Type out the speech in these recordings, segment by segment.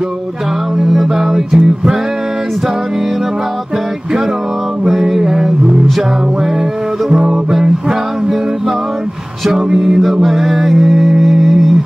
go down in the valley to pray, studying about that good old way. And who shall wear the robe and crown, good Lord? Show me the way.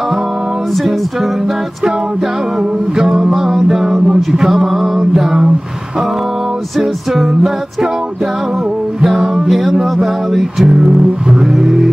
Oh, sister, let's go down. Come on down, won't you come on down? Oh, sister, let's go down, down in the valley to pray.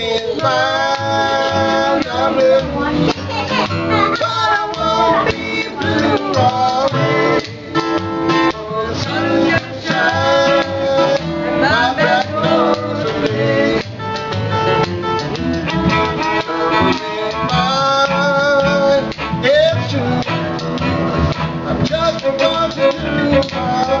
Oh,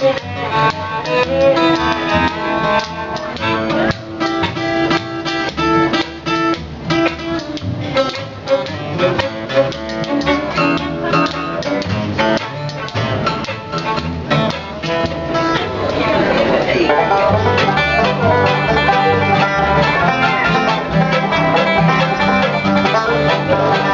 Thank you.